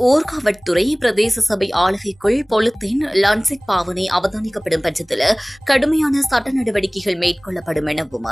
ஊர்காவட்துறை பிரதேச சபை ஆளுகைக்குள் பொலித்தீன் லான்சிக் பாவனை அவதானிக்கப்படும் பட்சத்தில் கடுமையான சட்ட நடவடிக்கைகள் மேற்கொள்ளப்படும் எனவும்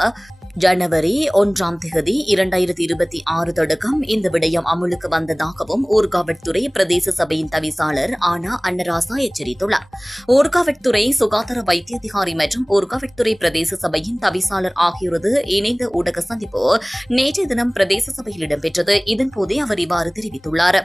ஜனவரி ஒன்றாம் தேதி இரண்டாயிரத்தி இருபத்தி ஆறு தொடக்கம் இந்த விடயம் அமுலுக்கு வந்ததாகவும் ஊர்காவட்துறை பிரதேச சபையின் தவிசாளர் ஆனா அன்னராசா எச்சரித்துள்ளார். ஊர்காவட்துறை சுகாதார வைத்திய அதிகாரி மற்றும் ஊர்காவட்துறை பிரதேச சபையின் தவிசாளர் ஆகியோரது இணைந்த ஊடக சந்திப்பு நேற்றைய தினம் பிரதேச சபையில் இடம்பெற்றது. இதன்போதே அவர் இவ்வாறு தெரிவித்துள்ளார்.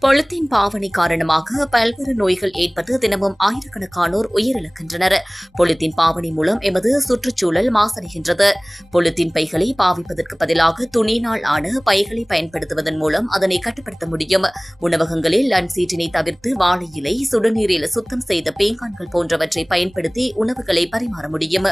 பொலித்தீன் பாவனை காரணமாக பல்வேறு நோய்கள் ஏற்பட்டு தினமும் ஆயிரக்கணக்கானோர் உயிரிழக்கின்றனர். பொலித்தீன் பாவனை மூலம் எமது சுற்றுச்சூழல் மாசடைகின்றது. பொலித்தீன் பைகளை பாவிப்பதற்கு பதிலாக துணியினால் ஆன பைகளை பயன்படுத்துவதன் மூலம் அதனை கட்டுப்படுத்த முடியும். உணவகங்களில் லன்சீட்டினை தவிர்த்து வாழை இலை சுடுநீரில் சுத்தம் செய்த பேங்கான்கள் போன்றவற்றை பயன்படுத்தி உணவுகளை பரிமாற முடியும்.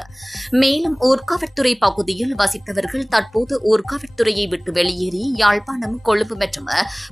மேலும் ஊர்காவற்துறை பகுதியில் வசித்தவர்கள் தற்போது ஊர்காவற்துறையை விட்டு வெளியேறி யாழ்ப்பாணம் கொழும்பு மற்றும்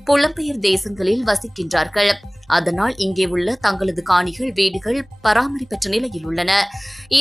புலம்பெயர் தேச தேசங்களில் வசிக்கின்றார்கள். அதனால் இங்கே உள்ள தங்களது காணிகள் வீடுகள் பராமரிப்பற்ற நிலையில் உள்ளன.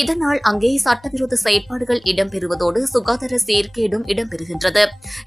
இதனால் அங்கே சட்டவிரோத செயற்பாடுகள் இடம்பெறுவதோடு சுகாதார சீர்கேடும் இடம்பெறுகின்றது.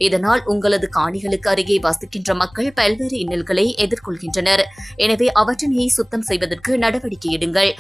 இதனால் உங்களது காணிகளுக்கு அருகே வசிக்கின்ற மக்கள் பல்வேறு இன்னல்களை எதிர்கொள்கின்றனர். எனவே அவற்றினை சுத்தம் செய்வதற்கு நடவடிக்கை எடுங்கள்.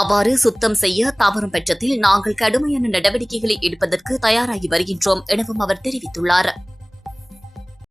அவ்வாறு சுத்தம் செய்ய தவறும் பட்சத்தில் நாங்கள் கடுமையான நடவடிக்கைகளை எடுப்பதற்கு தயாராகி வருகின்றோம் எனவும் அவர் தெரிவித்துள்ளார்.